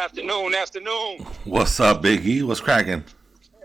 Afternoon, afternoon. What's up, Big E? What's cracking?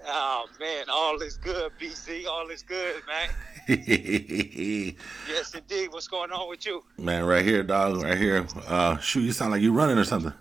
Oh man, all is good, BC. All is good, man. yes, indeed. What's going on with you? Man, right here, dog. Right here. Uh, shoot, you sound like you running or something.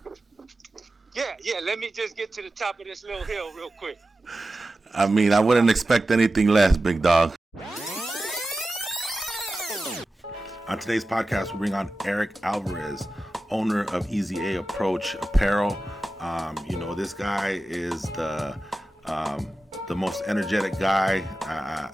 Yeah, yeah. Let me just get to the top of this little hill real quick. I mean, I wouldn't expect anything less, big dog. On today's podcast, we bring on Eric Alvarez, owner of Easy A Approach Apparel. Um, you know, this guy is the um, the most energetic guy I,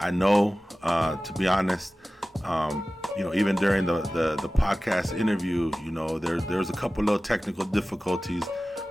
I know. Uh, to be honest, um, you know, even during the, the, the podcast interview, you know, there there's a couple of technical difficulties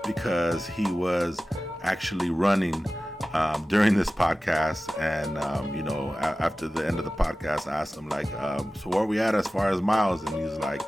because he was actually running um, during this podcast, and um, you know, a- after the end of the podcast, I asked him like, um, "So where are we at as far as miles?" And he's like,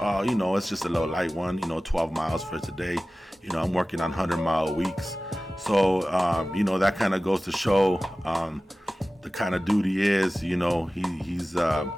"Oh, you know, it's just a little light one. You know, 12 miles for today. You know, I'm working on 100 mile weeks." So, um, you know, that kind of goes to show um, the kind of dude he is. You know, he he's uh,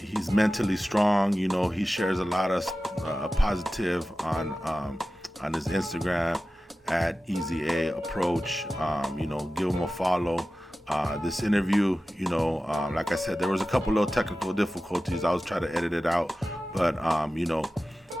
he's mentally strong. You know, he shares a lot of uh, positive on um, on his Instagram at EZA Approach. Um, you know, give him a follow. Uh, this interview, you know, um, like I said, there was a couple little technical difficulties. I was trying to edit it out, but um, you know,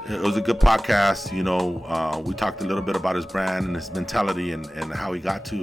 it was a good podcast. You know, uh, we talked a little bit about his brand and his mentality and, and how he got to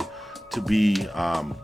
to be um,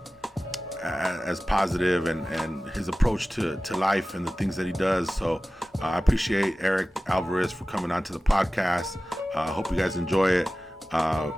as positive and, and his approach to, to life and the things that he does. So uh, I appreciate Eric Alvarez for coming onto the podcast. I uh, hope you guys enjoy it. Uh,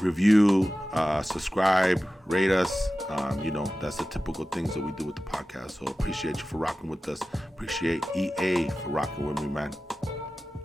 review, uh, subscribe, rate us. Um, you know, that's the typical things that we do with the podcast. So appreciate you for rocking with us. Appreciate EA for rocking with me, man.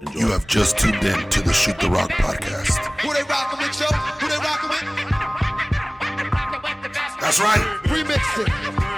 Enjoy. You have just tuned in to the Shoot the Rock podcast. Who they rockin' with, yo? Who they rockin' with? That's right. Remix it.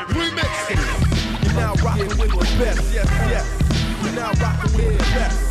Remix it. You're now rockin' with the best. Yes, yes. You're now rockin' with the best.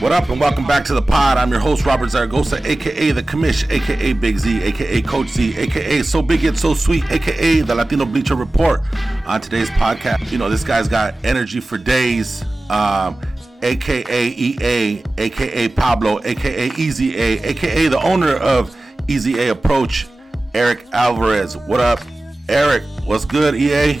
What up, and welcome back to the pod. I'm your host, Robert Zaragoza, aka The Commish, aka Big Z, aka Coach Z, aka So Big Yet So Sweet, aka The Latino Bleacher Report. On today's podcast, you know, this guy's got energy for days, um, aka EA, aka Pablo, aka EZA, aka the owner of EZA Approach, Eric Alvarez. What up, Eric? What's good, EA?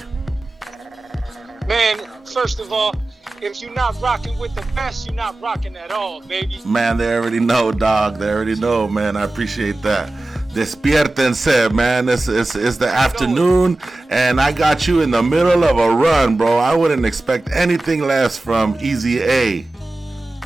Man, first of all, if you're not rocking with the best, you're not rocking at all, baby. Man, they already know, dog. They already know, man. I appreciate that. Despiértense, man. It's, it's, it's the afternoon, and I got you in the middle of a run, bro. I wouldn't expect anything less from EZA.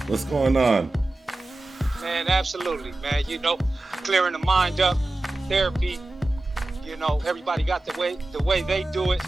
What's going on? Man, absolutely, man. You know, clearing the mind up, therapy. You know, everybody got the way the way they do it.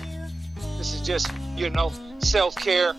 This is just, you know, self care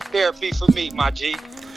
therapy for me, my G.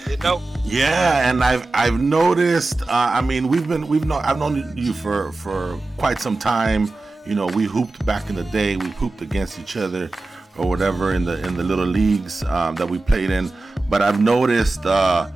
You know. Yeah, and I've I've noticed. Uh, I mean, we've been we've known I've known you for for quite some time. You know, we hooped back in the day. We hooped against each other or whatever in the in the little leagues um, that we played in. But I've noticed, uh,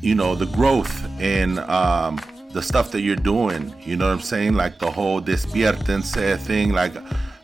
you know, the growth in um, the stuff that you're doing. You know what I'm saying? Like the whole despiértense thing. Like,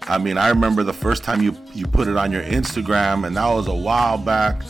I mean, I remember the first time you you put it on your Instagram, and that was a while back,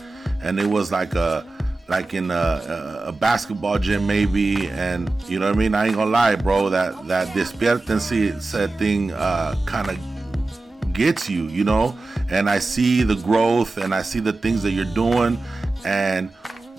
and it was like a like in a, a, basketball gym maybe. And you know what I mean? I ain't gonna lie bro that that despiértense said thing uh, kind of gets you you know? And I see the growth and I see the things that you're doing. And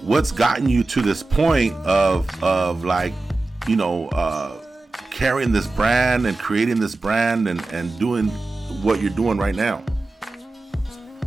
what's gotten you to this point of of like you know uh, carrying this brand and creating this brand and and doing what you're doing right now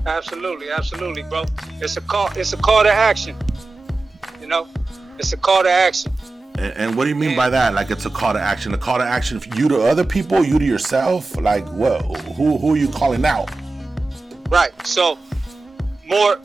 Absolutely, absolutely, bro. It's a call. It's a call to action. You know, it's a call to action. And, and what do you mean by that? Like it's a call to action. A call to action for you to other people, you to yourself. Like what? Who who are you calling out? Right. So, more.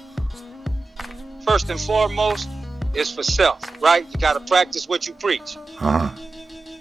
First and foremost, is for self. Right. You got to practice what you preach. Uh huh.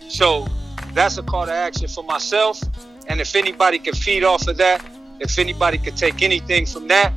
So, that's a call to action for myself. And if anybody can feed off of that, if anybody could take anything from that,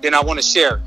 then I want to share it.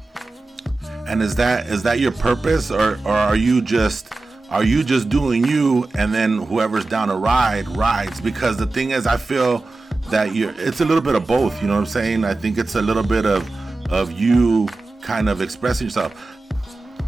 And is that is that your purpose, or or are you just are you just doing you, and then whoever's down to ride rides? Because the thing is, I feel that you're. It's a little bit of both. You know what I'm saying? I think it's a little bit of of you kind of expressing yourself.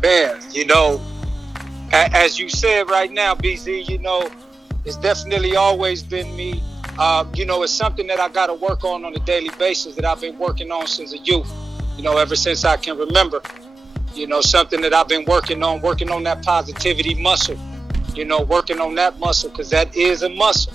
Man, you know, as you said right now, BZ, you know, it's definitely always been me. Uh, you know, it's something that I got to work on on a daily basis that I've been working on since a youth. You know, ever since I can remember. You know, something that I've been working on, working on that positivity muscle. You know, working on that muscle because that is a muscle.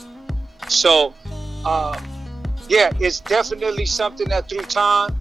So, uh, yeah, it's definitely something that through time,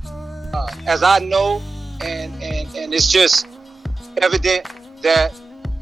uh, as I know, and and and it's just evident that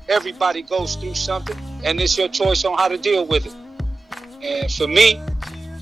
everybody goes through something, and it's your choice on how to deal with it. And for me,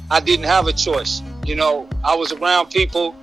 I didn't have a choice. You know, I was around people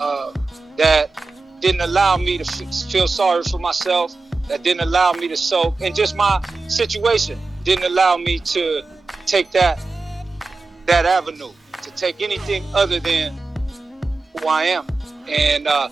uh, that didn't allow me to f- feel sorry for myself, that didn't allow me to soak, and just my situation didn't allow me to take that that avenue, to take anything other than who I am. And uh,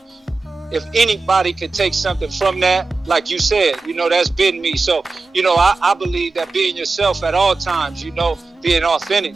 if anybody could take something from that, like you said, you know, that's been me. So, you know, I, I believe that being yourself at all times, you know, being authentic,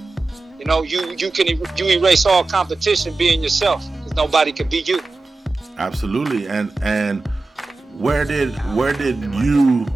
you know, you you can er- you erase all competition being yourself because nobody can be you. Absolutely. And and where did where did you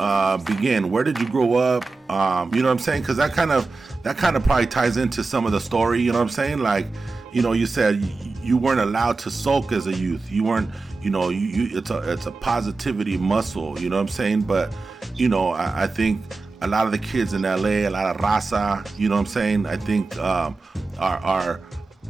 uh, begin? Where did you grow up? Um, you know what I'm saying? Because that kind of that kind of probably ties into some of the story. You know what I'm saying? Like, you know, you said you, weren't allowed to sulk as a youth. You weren't, you know, you, you it's a it's a positivity muscle. You know what I'm saying? But you know, I, I think a lot of the kids in LA, a lot of raza. You know what I'm saying? I think um, our our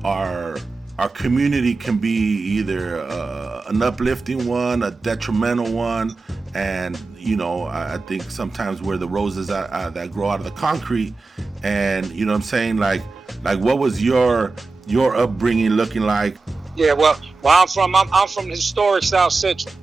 our our community can be either uh, an uplifting one, a detrimental one, and you know I, I think sometimes we're the roses that grow out of the concrete, and you know what I'm saying like like what was your your upbringing looking like? Yeah, well, where I'm from, I'm, I'm from the historic South Central.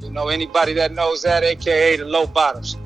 You know, anybody that knows that, aka the Low Bottoms.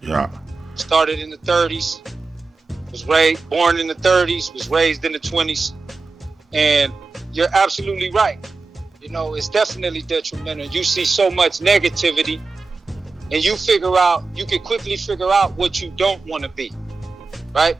Yeah, Started in the 30s, was raised, born in the 30s, was raised in the 20s, and you're absolutely right. You know, it's definitely detrimental. You see so much negativity, and you figure out, you can quickly figure out what you don't want to be, right?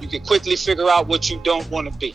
You can quickly figure out what you don't want to be.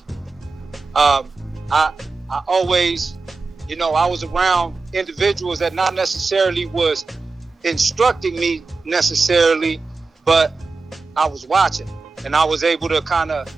Um, I, I always, you know, I was around individuals that not necessarily was instructing me necessarily, but I was watching and I was able to kind of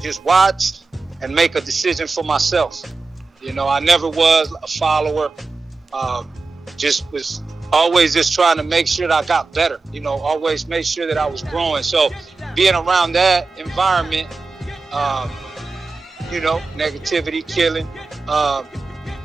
just watch and make a decision for myself. You know, I never was a follower. Um, just was always just trying to make sure that I got better. You know, always make sure that I was growing. So being around that environment, um, you know, negativity, killing. Um,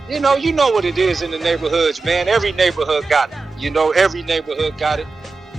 you know, you know what it is in the neighborhoods, man. Every neighborhood got it. You know, every neighborhood got it.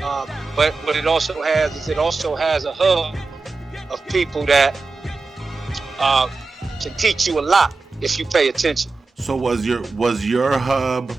Um, but what it also has is it also has a hub of people that uh, can teach you a lot if you pay attention. So was your was your hub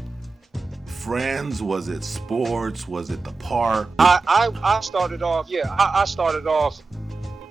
friends? Was it sports? Was it the park? I, I, I started off, yeah, I, I started off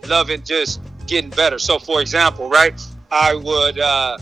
loving just getting better. So, for example, right, I would, uh,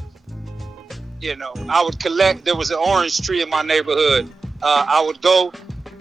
you know, I would collect, there was an orange tree in my neighborhood. Uh, I would go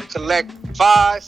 collect five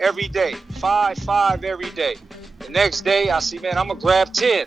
every day, five, five every day. The next day, I see, man, I'm gonna grab 10.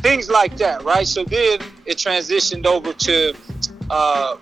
Things like that, right? So then it transitioned over to uh,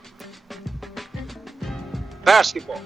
basketball,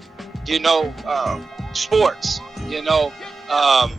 you know, uh, sports, you know, um,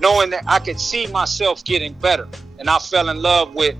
knowing that I could see myself getting better. And I fell in love with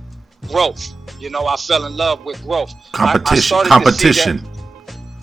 growth. You know, I fell in love with growth. I- I Competition. started to see that- competition.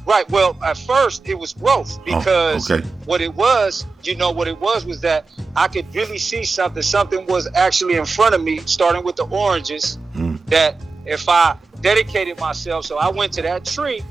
Right. Well, at first it was growth because Oh, okay. what it was, you know, what it was was that I could really see something. Something was actually in front of me, starting with the oranges. Mm. That if I dedicated myself, so I went to that tree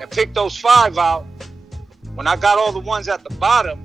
and picked those five out. When I got all the ones at the bottom,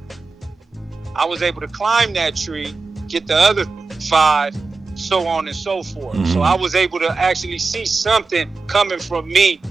I was able to climb that tree, get the other five, so on and so forth. Mhm. So I was able to actually see something coming from me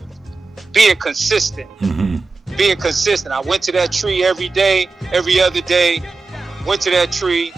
being consistent hmm being consistent. I went to that tree every day, every other day. Went to that tree,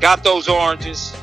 got those oranges.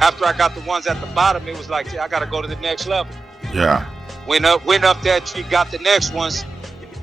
After I got the ones at the bottom, it was like, I got to go to the next level. Yeah. Went up, went up that tree, got the next ones,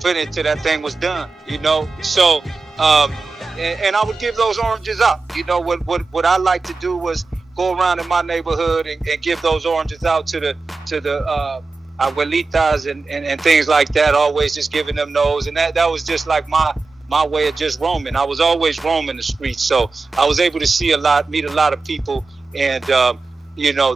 put till that thing was done. You know, so um, and, and I would give those oranges out. You know, what what what I like to do was go around in my neighborhood and, and give those oranges out to the to the uh, abuelitas and, and, and things like that, always just giving them those. And that, that was just like my my way of just roaming. I was always roaming the streets, so I was able to see a lot, meet a lot of people, and um, you know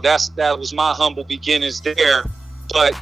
that's that was my humble beginnings there. But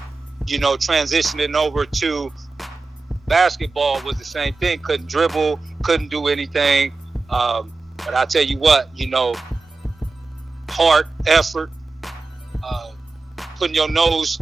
you know, transitioning over to basketball was the same thing. Couldn't dribble, couldn't do anything. Um, but I tell you what, you know, heart, effort, uh, putting your nose,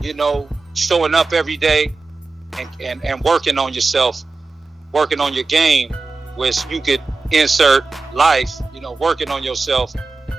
you know, showing up every day and, and, and working on yourself, working on your game, which you could insert life, you know, working on yourself,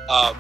um,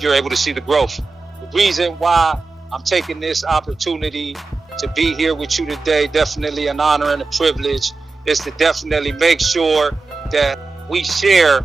you're able to see the growth. The reason why I'm taking this opportunity to be here with you today, definitely an honor and a privilege, is to definitely make sure that we share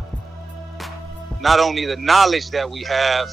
not only the knowledge that we have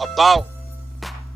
about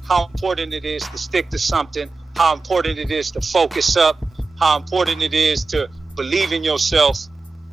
how important it is to stick to something, how important it is to focus up, how important it is to believe in yourself,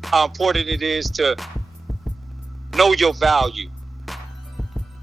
how important it is to know your value.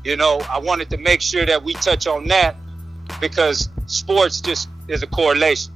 You know, I wanted to make sure that we touch on that because sports just is a correlation.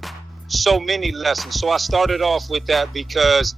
So many lessons. So I started off with that because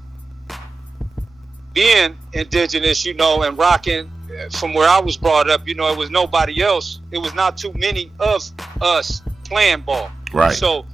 being indigenous, you know, and rocking uh, from where I was brought up, you know, it was nobody else. It was not too many of us playing ball. Right. So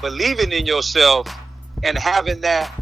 believing in yourself and having that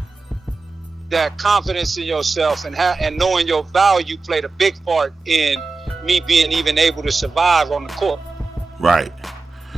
that confidence in yourself and ha- and knowing your value played a big part in me being even able to survive on the court. Right.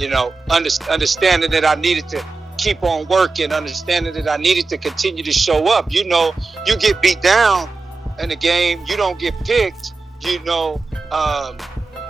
You know, under- understanding that I needed to keep on working, understanding that I needed to continue to show up. You know, you get beat down in the game, you don't get picked. You know, um,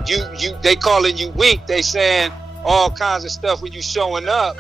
you you they calling you weak. They saying all kinds of stuff when you showing up.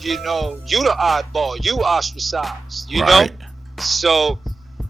You know, you the oddball, you ostracized. You right. know, so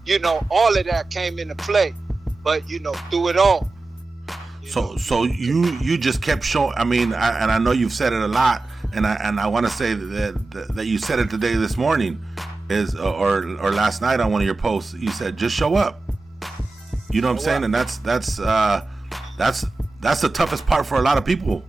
you know all of that came into play. But you know, through it all. So so you you just kept showing. I mean, I, and I know you've said it a lot and I and I want to say that, that that you said it today this morning is or or last night on one of your posts you said just show up. You know what I'm saying? And that's that's uh that's that's the toughest part for a lot of people.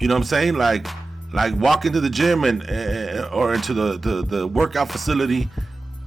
You know what I'm saying? Like like walk into the gym and uh, or into the, the the workout facility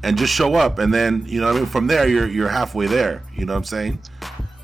and just show up and then you know I mean from there you're you're halfway there. You know what I'm saying?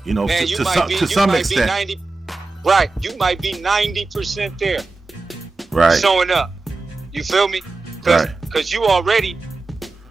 You know Man, to, you to might some be, to you some might extent. Be 90, right, you might be ninety percent there. right. showing up. You feel me? Cause, Right. Cause you already,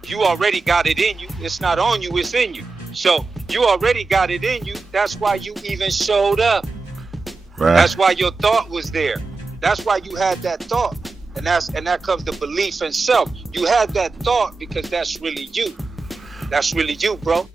you already got it in you. It's not on you. It's in you. So you already got it in you. That's why you even showed up. right. That's why your thought was there. That's why you had that thought. And that's and that comes the belief in self. You had that thought because that's really you. That's really you, bro.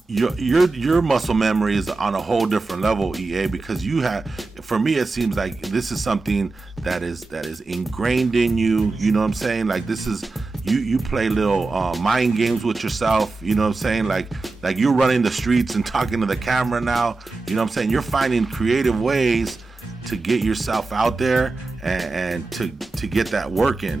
Your your your muscle memory is on a whole different level, EA, because you have. For me, it seems like this is something that is that is ingrained in you. You know what I'm saying? Like this is you you play little uh, mind games with yourself. You know what I'm saying? Like like you're running the streets and talking to the camera now. You know what I'm saying? You're finding creative ways to get yourself out there and, and to to get that work in.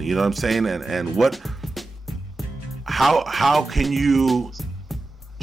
You know what I'm saying? And and what how how can you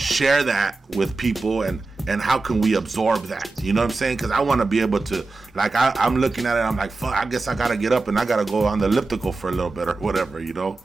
share that with people and and how can we absorb that you know what i'm saying because i want to be able to like I, i'm looking at it i'm like fuck i guess i gotta get up and i gotta go on the elliptical for a little bit or whatever you know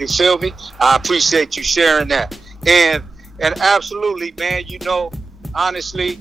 You feel me? I appreciate you sharing that. And and absolutely, man. You know, honestly,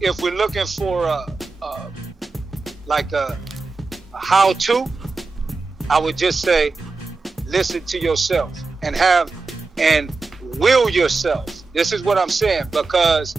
if we're looking for a, a like a, a how-to, I would just say, listen to yourself and have and will yourself. This is what I'm saying because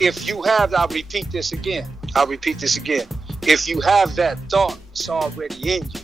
if you have, I'll repeat this again. I'll repeat this again. If you have that thought, it's already in you.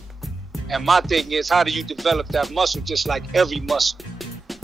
And my thing is, how do you develop that muscle just like every muscle?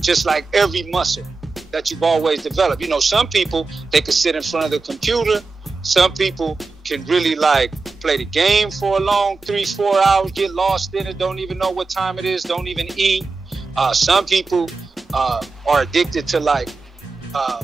Just like every muscle that you've always developed. You know, some people, they can sit in front of the computer. Some people can really like play the game for a long three, four hours, get lost in it, don't even know what time it is, don't even eat. Uh, some people uh, are addicted to like uh,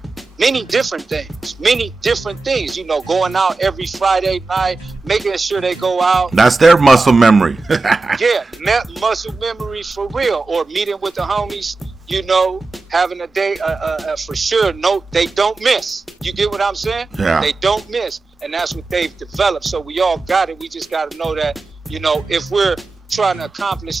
many different things, many different things. You know, going out every Friday night, making sure they go out. that's their muscle memory Yeah, met muscle memory for real, or meeting with the homies. You know, having a day uh, uh, uh, for sure. No, they don't miss. You get what I'm saying? Yeah. They don't miss, and that's what they've developed. So we all got it. We just got to know that you know if we're trying to accomplish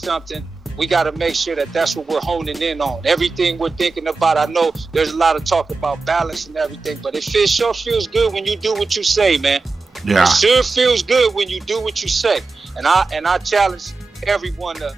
something. We got to make sure that that's what we're honing in on. Everything we're thinking about. I know there's a lot of talk about balance and everything, but it feels, sure feels good when you do what you say, man. Yeah. It sure feels good when you do what you say. And I and I challenge everyone to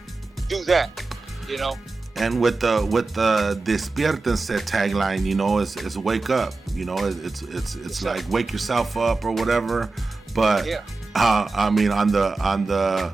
do that. You know. And with the with the despiértense tagline, you know, it's, it's wake up. You know, it's it's it's like wake yourself up or whatever. But Yeah. uh, I mean, on the on the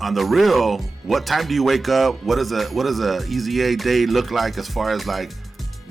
on the real, what time do you wake up? What does a what does a EZA day look like as far as like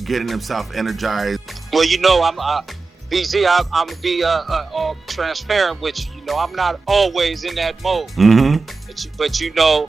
getting himself energized? Well, you know, I'm uh, BZ. I, I'm gonna be uh, uh, uh, transparent with you. You know, I'm not always in that mode, Mm-hmm. but you, but you know,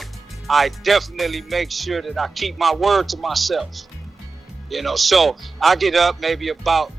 I definitely make sure that I keep my word to myself. You know, so I get up maybe about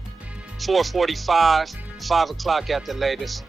4:45, five o'clock at the latest.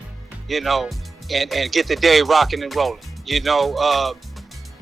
You know, and and get the day rocking and rolling. You know, uh,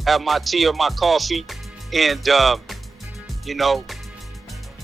have my tea or my coffee, and um, you know,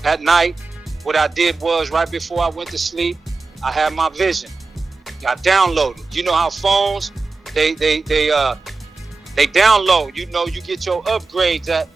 at night, what I did was right before I went to sleep, I had my vision. I downloaded. You know how phones they they they uh they download. You know you get your upgrades at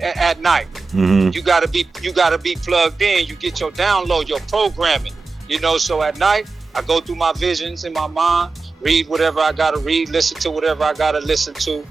at, at night. Mm-hmm. You gotta be you gotta be plugged in. You get your download, your programming. You know, so at night I go through my visions in my mind, read whatever I gotta read, listen to whatever I gotta listen to,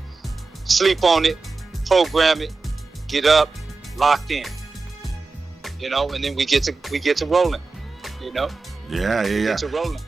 sleep on it, program it, get up, locked in. You know, and then we get to we get to rolling. You know, Yeah, yeah, yeah. get to rolling.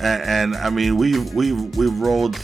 and, and I mean we've we've we've rolled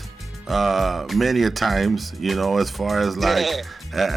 uh many a times, you know, as far as like Yeah.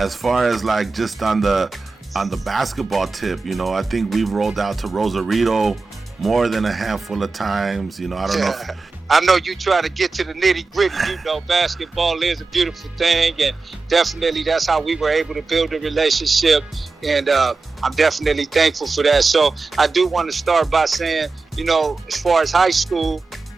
as far as like just on the on the basketball tip, you know, I think we've rolled out to Rosarito more than a handful of times. You know, I don't know. If, I know you try to get to the nitty gritty. You know, basketball is a beautiful thing, and definitely that's how we were able to build a relationship. And uh, I'm definitely thankful for that. So I do want to start by saying, you know, as far as high school,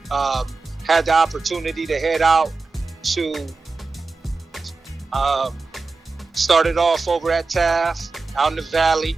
um, had the opportunity to head out to. Um, started off over at Taft, out in the valley.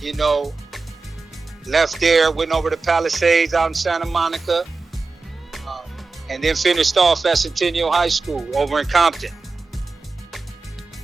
You know, left there, went over to Palisades out in Santa Monica, and then finished off at Centennial High School over in Compton.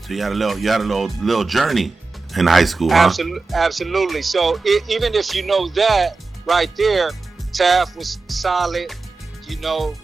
so you had a little, you had a little little journey in high school, huh? Absolutely, absolutely. So i even if you know that right there, Taft was solid. You know,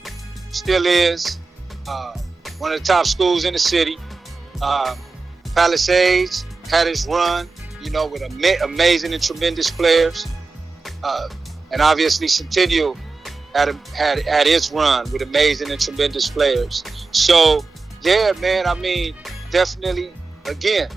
still is uh, one of the top schools in the city. Um, Palisades had its run. You know, with ama- amazing and tremendous players, uh, and obviously Centennial had a, had had its run with amazing and tremendous players. So yeah, man. I mean, definitely. Again,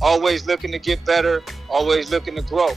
always looking to get better, always looking to grow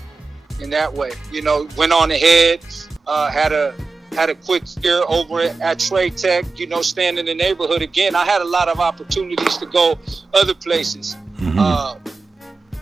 in that way. You know, went on ahead, uh, had a had a quick year over at, Trade Tech, you know, staying in the neighborhood again. I had a lot of opportunities to go other places. Mhm. Uh,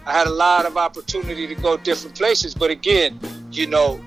I had a lot of opportunity to go different places, but again, you know,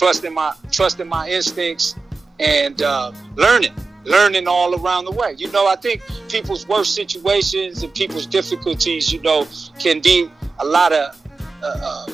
trusting my trusting my instincts and uh, learning, learning all around the way. You know, I think people's worst situations and people's difficulties, you know, can be a lot of uh, uh,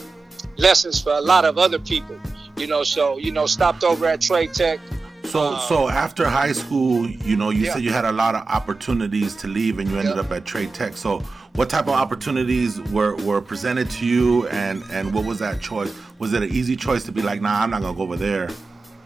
lessons for a lot of other people. You know, so you know, stopped over at Trade Tech. So, Uh, so after high school, you know, you Yeah. said you had a lot of opportunities to leave, and you ended Yeah. up at Trade Tech. So, what type of opportunities were, were presented to you, and and what was that choice? Was it an easy choice to be like, nah, I'm not gonna go over there?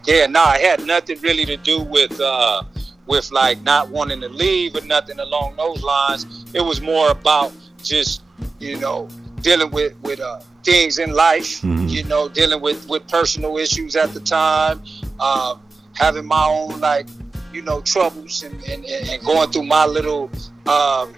Yeah, no, it had nothing really to do with uh, with like not wanting to leave or nothing along those lines. It was more about just you know dealing with with uh, things in life. Mhm. You know, dealing with with personal issues at the time, um, having my own like you know troubles and and, and and going through my little um,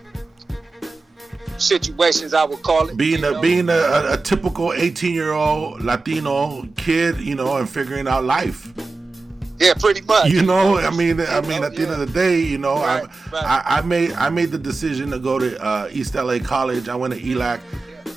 situations. I would call it. Being a know? being a, a, a typical 18 year old Latino kid, you know, and figuring out life. yeah, pretty much. You know, I mean, I You mean, know, at the end of the day, you know, Right, I, right. I I made I made the decision to go to uh, East LA College. I went to ELAC,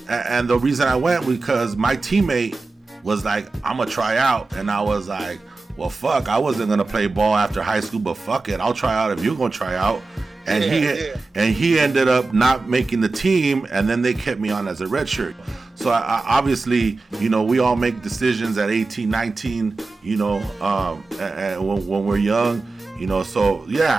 a- and the reason I went because my teammate was like, "I'm gonna try out," and I was like, "Well, fuck, I wasn't gonna play ball after high school, but fuck it, I'll try out if you're gonna try out." And Yeah, he yeah. and he ended up not making the team, and then they kept me on as a red shirt. So I, I, obviously, you know, we all make decisions at 18, 19, you know, um, and, when, when we're young, you know. So yeah,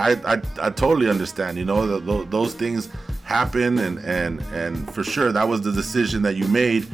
I, I, I totally understand. You know, th th those things happen, and and and for sure, that was the decision that you made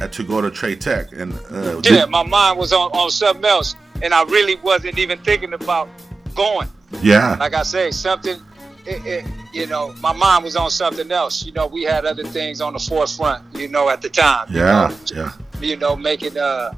uh, to go to Trade Tech. And uh, did- Yeah, my mind was on, on something else, and I really wasn't even thinking about going. yeah, Like I say, something, it, it, you know, my mind was on something else. You know, we had other things on the forefront, you know, at the time. you yeah, know. yeah. you know, making uh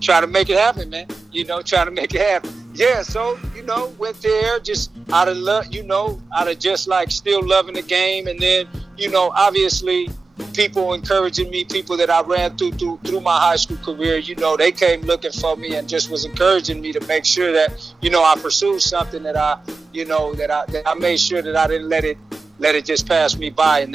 try to make it happen, man. You know, trying to make it happen. Yeah, so, you know, went there just out of love, you know, out of just like still loving the game and then, you know, obviously people encouraging me, people that I ran through through through my high school career, you know, they came looking for me and just was encouraging me to make sure that, you know, I pursued something that I, you know, that I that I made sure that I didn't let it let it just pass me by and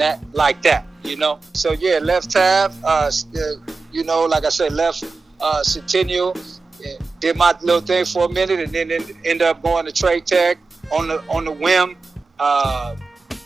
that like that, you know. So yeah, left Taft, uh, uh you know, like I said, left uh, Centennial, did my little thing for a minute, and then en- ended up going to Trade Tech on the on the whim, uh,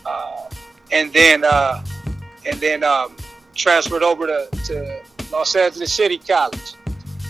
uh, and then uh, and then um, transferred over to, to Los Angeles City College,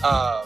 uh,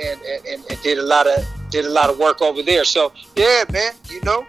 and, and, and did a lot of did a lot of work over there. So yeah, man, you know,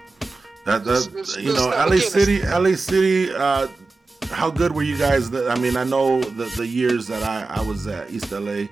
That, that it's- you it's know, LA City, LA City. Uh, how good were you guys? That I mean, I know the, the years that I, I was at East LA,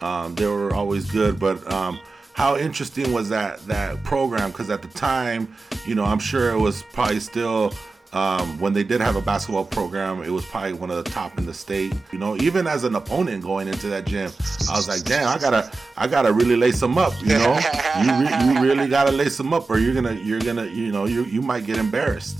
um, they were always good. But um, how interesting was that that program? Because at the time, you know, I'm sure it was probably still. Um, when they did have a basketball program, it was probably one of the top in the state. You know, even as an opponent going into that gym, I was like, "Damn, I gotta, I gotta really lace them up." You know, you, re- you really gotta lace them up, or you're gonna, you're gonna, you know, you you might get embarrassed.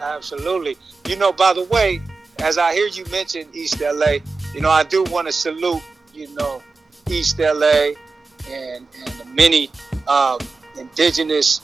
Absolutely. You know, by the way, as I hear you mention East LA, you know, I do want to salute, you know, East LA and, and the many um, indigenous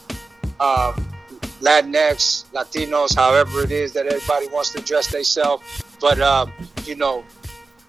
um, Latinx, Latinos, however it is that everybody wants to dress themselves. But, um, you know,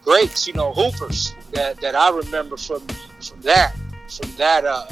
greats, you know, hoopers that, that I remember from from that, from that uh,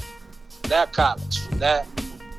that college, from that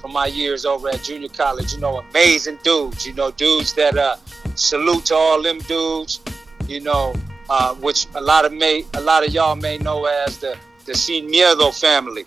from my years over at junior college. You know, amazing dudes. You know, dudes that uh, salute to all them dudes. You know, uh, which a lot of may a lot of y'all may know as the the Sin Miedo family.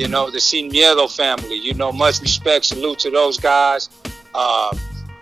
You know, the Sin Miedo family. You know, much respect, salute to those guys, uh,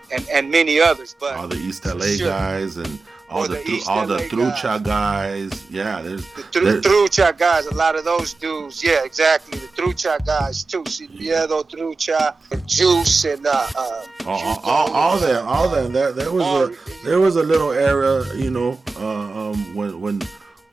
and and many others. But all the East LA Sure. guys and all the, the thru- all the Trucha guys. Yeah, there's The Tru- Trucha guys, a lot of those dudes, yeah, exactly. The Trucha guys too, Sin Miedo, Trucha, and Juice, and uh, uh, all, all, all, all them, all them. There, there was All- a there was a little era, you know, uh, um, when when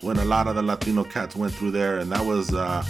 when a lot of the Latino cats went through there, and that was uh,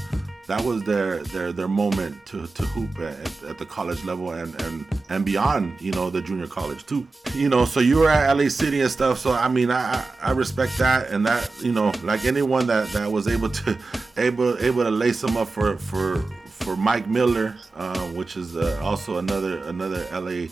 that was their their their moment to, to hoop at, at the college level and, and and beyond, you know, the junior college too. You know, so you were at LA City and stuff. So I mean, I I respect that, and that you know, like anyone that that was able to able able to lace them up for for for Mike Miller, uh, which is uh, also another another LA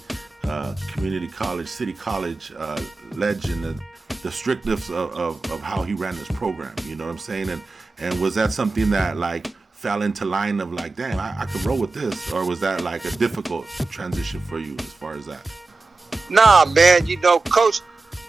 uh, community college, city college uh, legend, the strictness of, of, of how he ran his program. You know what I'm saying? And and was that something that like fell into line of like, damn, I, I could roll with this, or was that like a difficult transition for you as far as that? Nah, man, you know, coach,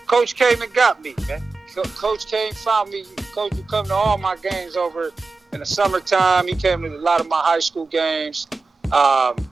coach came and got me, man. Co- coach came, found me. Coach would come to all my games over in the summertime. He came to a lot of my high school games. Um,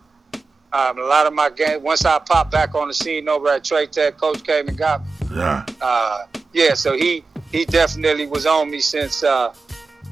um, a lot of my games. Once I popped back on the scene over at Trade Tech, coach came and got me. Yeah, Uh, yeah, so he he definitely was on me since uh,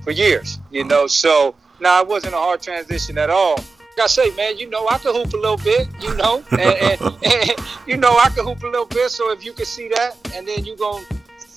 for years, you know. So now it wasn't a hard transition at all. Like I say, man, you know, I can hoop a little bit, you know, and, and, and you know, I can hoop a little bit. So if you can see that, and then you gon'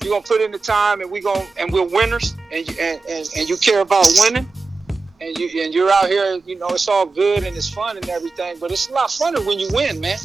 you gonna put in the time, and we gon' and we're winners, and you and, and, and you care about winning, and you and you're out here, you know, it's all good and it's fun and everything, but it's a lot funner when you win, man.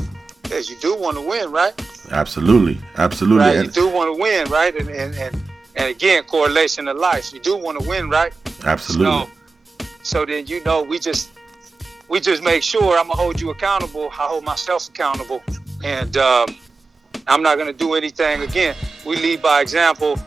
Because you do want to win, right? absolutely, absolutely. right? You do want to win, right? And and and, and again, correlation to life. You do want to win, right? absolutely. So, so then you know, we just we just make sure I'm gonna hold you accountable. I hold myself accountable, and um, I'm not gonna do anything again. We lead by example.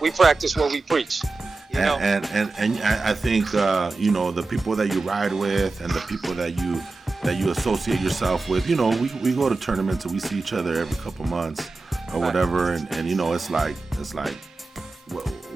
We practice what we preach. You know, and, and and and I think uh, you know the people that you ride with and the people that you that you associate yourself with. You know, we, we go to tournaments and we see each other every couple months or whatever, and, and you know, it's like it's like,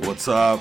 what's up?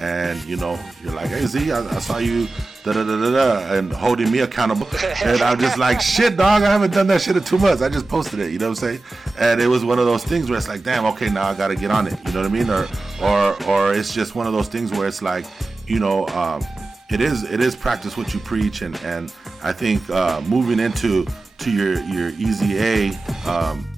And you know, you're like, hey Z, I, I saw you da da da da da, and holding me accountable. and I'm just like, shit, dog, I haven't done that shit in two months. I just posted it, you know what I'm saying? And it was one of those things where it's like, damn, okay, now I got to get on it. You know what I mean? Or or or it's just one of those things where it's like, you know, um, it is it is practice what you preach, and and I think uh, moving into to your your EZA um,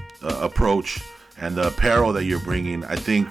uh, approach and the apparel that you're bringing, I think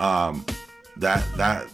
um, that that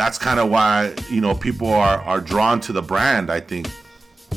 that's kind of why you know people are are drawn to the brand. I think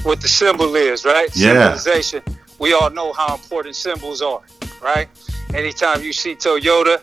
what the symbol is, right? Yeah. Symbolization. We all know how important symbols are, right? Anytime you see Toyota,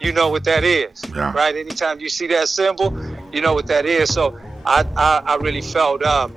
you know what that is, Yeah. right? Anytime you see that symbol, you know what that is. So I, I, I really felt, um,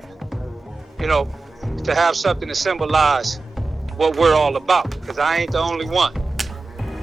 you know, to have something to symbolize what we're all about, because I ain't the only one,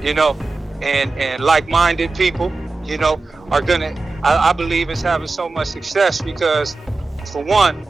you know, and and like-minded people, you know, are gonna. I, I believe it's having so much success because, for one,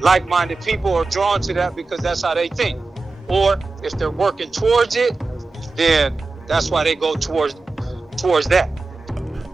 like-minded people are drawn to that because that's how they think. Or if they're working towards it, then that's why they go towards towards that.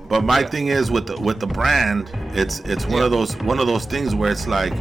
But my Yeah. thing is with the with the brand, it's it's one of those one of those things where it's like,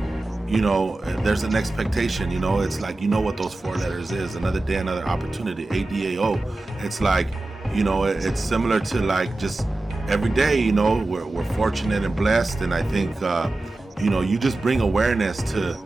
you know, there's an expectation. You know, it's like you know what those four letters is. Another day, another opportunity. A D A O. It's like, you know, it, it's similar to like just every day. You know, we're we're fortunate and blessed, and I think, uh, you know, you just bring awareness to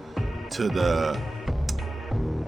to the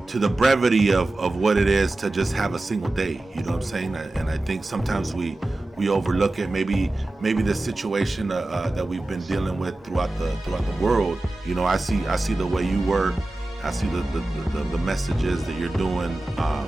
to the brevity of, of what it is to just have a single day you know what i'm saying? And i think sometimes we we overlook it. Maybe maybe the situation uh, uh, that we've been dealing with throughout the throughout the world you know i see i see the way you work i see the the, the, the messages that you're doing uh,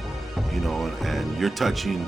you know and you're touching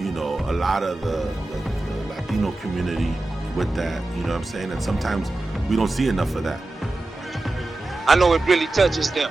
you know a lot of the, the, the latino community with that you know what i'm saying and sometimes we don't see enough of that I know it really touches them.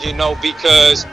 You know, because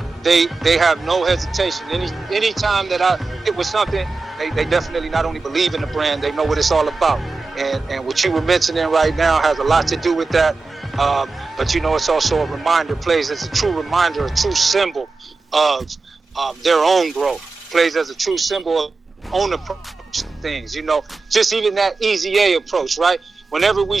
they they have no hesitation. Any anytime that I it was something, they, they definitely not only believe in the brand, they know what it's all about. And and what you were mentioning right now has a lot to do with that. Um, but you know, it's also a reminder. Plays as a true reminder, a true symbol of um, their own growth. Plays as a true symbol own approach to things. You know, just even that EZA approach, right? Whenever we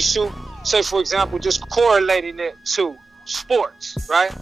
shoot, say for example, just correlating it to sports, right?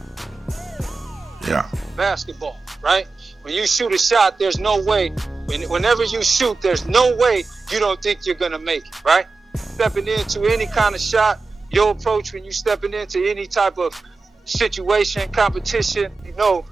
yeah Basketball, right? When you shoot a shot, there's no way. When, whenever you shoot, there's no way you don't think you're gonna make it, right? Stepping into any kind of shot, your approach when you stepping into any type of situation, competition, you know,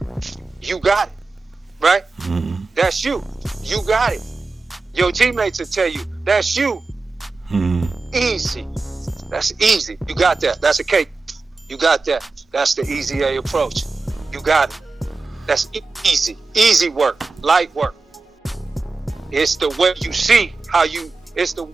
you got it, right? Mm-hmm. That's you. You got it. Your teammates will tell you, that's you. Hmm. Easy. That's easy. You got that. That's a cake. You got that. That's the easy A approach. You got it. That's easy. Easy work. Light work. It's the way you see how you, it's the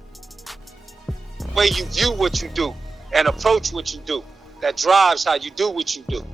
way you view what you do and approach what you do that drives how you do what you do.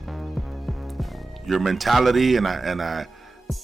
your mentality and I and I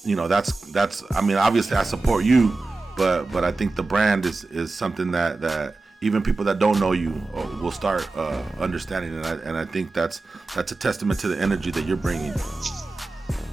you know that's that's I mean obviously I support you but but I think the brand is is something that that even people that don't know you uh, will start uh, understanding and I, and I think that's that's a testament to the energy that you're bringing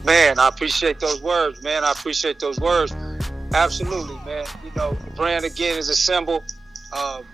Man, I appreciate those words, man. I appreciate those words. Absolutely, man. You know, the brand again is a symbol of,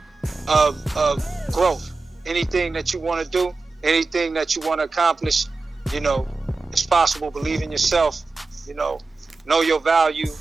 of, of growth. Anything that you want to do, anything that you want to accomplish, you know, it's possible. Believe in yourself. You know, know your value.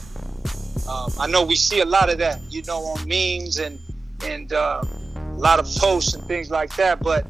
Um, I know we see a lot of that, you know, on memes and and uh, a lot of posts and things like that. But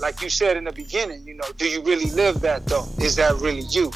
like you said in the beginning, you know, do you really live that though? Is that really you?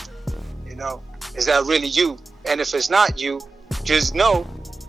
You know, is that really you? And if it's not you, just know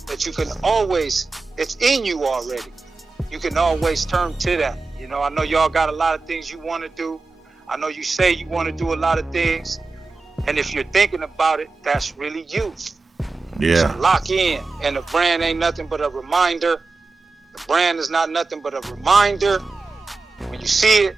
that you can always, it's in you already. You can always turn to that. You know, I know y'all got a lot of things you want to do. I know you say you want to do a lot of things. And if you're thinking about it, that's really you. yeah Lock in. And the brand ain't nothing but a reminder. The brand is not nothing but a reminder. When you see it,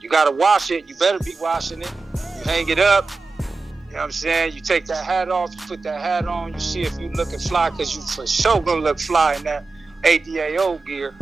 you gotta wash it. You better be washing it. You hang it up. You know what I'm saying? You take that hat off, you put that hat on, you see if you looking fly, cause you for sure gonna look fly in that ADAO gear.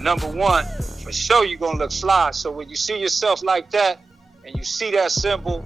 Number one, for sure you're gonna look fly. So when you see yourself like that and you see that symbol,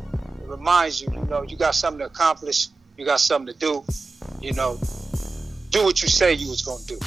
reminds you, you know, you got something to accomplish, you got something to do, you know, do what you say you was gonna do.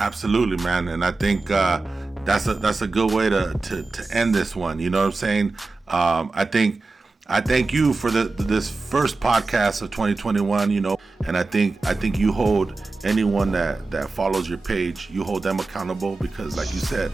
Absolutely, man. And I think uh, that's a that's a good way to, to to end this one. You know what I'm saying? Um, I think I thank you for the this first podcast of 2021. You know, and I think I think you hold anyone that that follows your page, you hold them accountable because, like you said,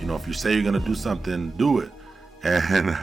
you know, if you say you're gonna do something, do it. And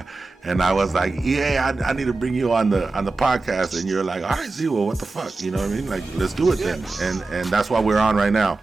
and I was like, yeah, I, I need to bring you on the on the podcast, and you're like, all right, Z, well, what the fuck, you know what I mean? Like, let's do it then. And and that's why we're on right now.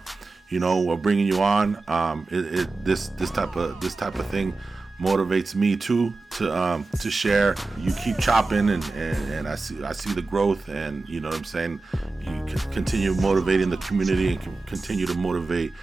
You know, we're bringing you on. Um, it, it this this type of this type of thing motivates me too to um, to share. You keep chopping, and, and, and I see I see the growth, and you know what I'm saying. You continue motivating the community and continue to motivate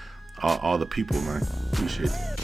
all, all the people, man. Appreciate it.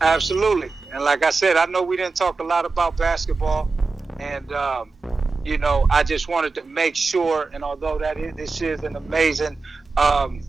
Absolutely, and like I said, I know we didn't talk a lot about basketball, and um, you know I just wanted to make sure. And although that is, this is an amazing um,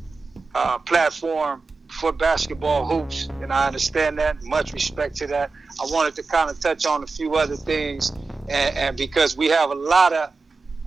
uh, platform for basketball hoops, and I understand that. Much respect to that. I wanted to kind of touch on a few other things, and, and because we have a lot of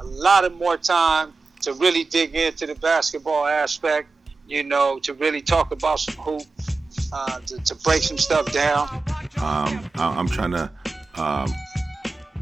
a lot of more time to really dig into the basketball aspect, you know, to really talk about some hoop, uh, to, to break some stuff down. Um, I, I'm trying to. Um,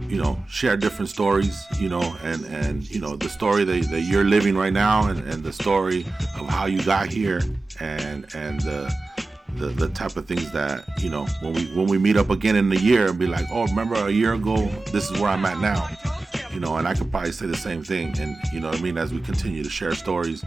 you know share different stories you know and and you know the story that, that you're living right now and, and the story of how you got here and and the, the the type of things that you know when we when we meet up again in a year and be like oh remember a year ago? This is where i'm at now. You know and i could probably say the same thing. And you know i mean? As we continue to share stories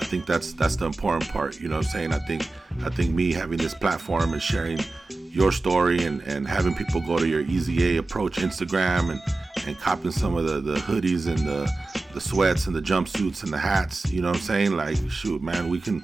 i think that's that's the important part. You know what i'm saying? I think i think me having this platform and sharing your story and, and having people go to your EZA Approach Instagram and, and copping some of the, the hoodies and the, the sweats and the jumpsuits and the hats. You know what I'm saying? Like, shoot, man, we can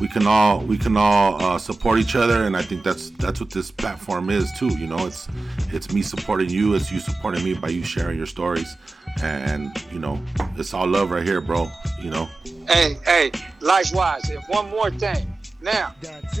we can all we can all uh, support each other, and I think that's that's what this platform is too. You know, it's it's me supporting you, it's you supporting me by you sharing your stories, and you know, it's all love right here, bro. You know. Hey, hey, likewise. And one more thing. Now,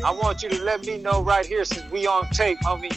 I want you to let me know right here, since we on tape, homie.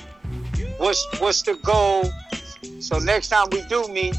What's what's the goal? So next time we do meet,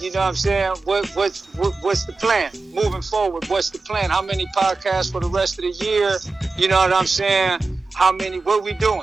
you know what I'm saying? What what's what, what's the plan moving forward? What's the plan? How many podcasts for the rest of the year? You know what I'm saying? How many? What we doing?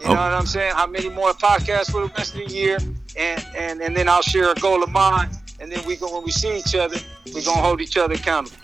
You know oh. what I'm saying? How many more podcasts for the rest of the year? And and and then I'll share a goal of mine. And then we go when we see each other, we're gonna hold each other accountable.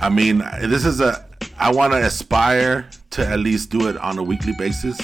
I mean, this is a. I want to aspire to at least do it on a weekly basis.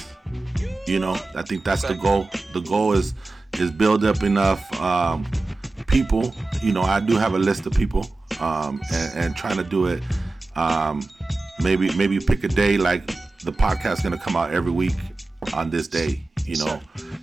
You know, I think that's the goal. The goal is is build up enough um, people. You know, I do have a list of people, um, and, and trying to do it. Um, maybe maybe pick a day like the podcast gonna come out every week on this day. You know,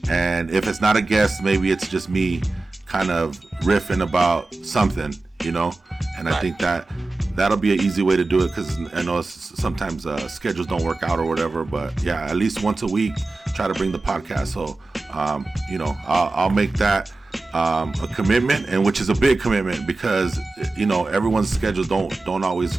and if it's not a guest, maybe it's just me kind of riffing about something. You know, and I think that that'll be an easy way to do it because I know sometimes uh, schedules don't work out or whatever. But yeah, at least once a week, try to bring the podcast. So um, you know, I'll, I'll make that um, a commitment, and which is a big commitment because you know everyone's schedules don't don't always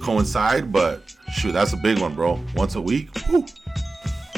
coincide. But shoot, that's a big one, bro. Once a week. Whew.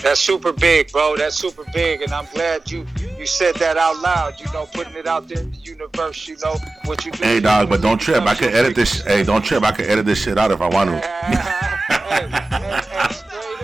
That's super big, bro. That's super big, and I'm glad you you said that out loud. You know, putting it out there in the universe. You know what you do. Hey, dog, but don't trip. I can edit this. Hey, don't trip. I can edit this shit out if I want to. hey, hey, hey, straight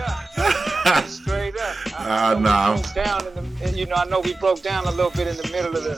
up, straight up. I, Uh, nah. broke down in the, you know, I know we broke down a little bit in the middle of the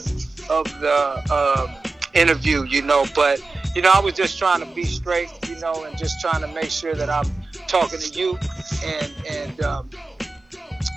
of the um, interview, you know, but you know, I was just trying to be straight, you know, and just trying to make sure that I'm talking to you and and um,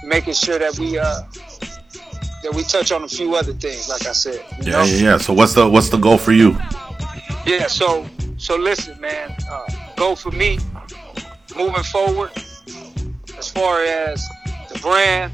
making sure that we uh that we touch on a few other things, like I said. You Yeah, know? yeah, yeah. So what's the what's the goal for you? Yeah, so so listen, man. Uh, go for me moving forward as far as the brand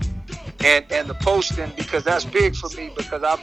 and and the posting because that's big for me because I'm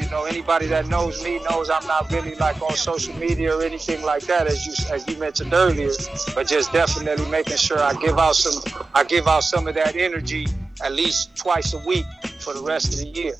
you know anybody that knows me knows I'm not really like on social media or anything like that as you as you mentioned earlier but just definitely making sure I give out some I give out some of that energy at least twice a week for the rest of the year.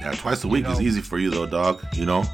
Yeah, twice a week You is easy for you though, dog. You know,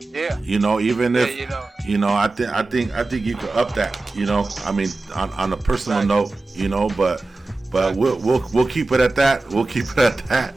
Yeah. you know, even if Yeah, you know. you know, I think I think I think you could up that. You know, I mean, on, on a personal Right. note, you know, but but we'll we'll we'll keep it at that. We'll keep it at that.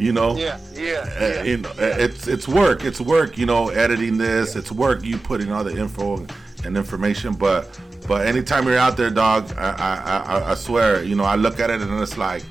You know. Yeah, yeah, Uh, yeah. you know, it's it's work. It's work. You know, editing this. It's work. You putting all the info and information. But but anytime you're out there, dog, I I, I, I swear, you know, I look at it and it's like,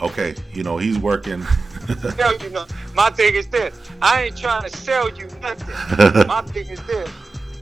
okay, you know, he's working. Tell you know, my thing is this. I ain't trying to sell you nothing. my thing is this.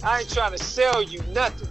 I ain't trying to sell you nothing.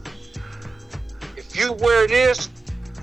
If you wear this,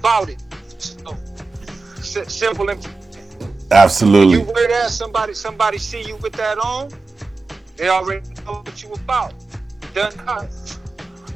bought it. So, simple and you Absolutely. wear that, somebody somebody see you with that on, they already know what you about. Done done.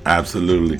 Absolutely.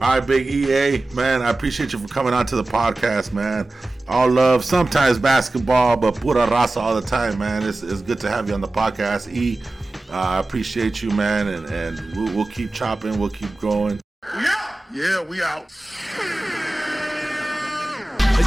All right, Big EA, man, I appreciate you for coming on to the podcast, man. All love, sometimes basketball, but pura raza all the time, man. It's, it's good to have you on the podcast. E, I uh, appreciate you, man, and, and we'll, we'll keep chopping, we'll keep growing. Yeah, Yeah, we out.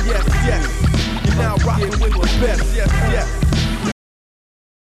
Yes, yes. Now rocking with the best. Yes, yes.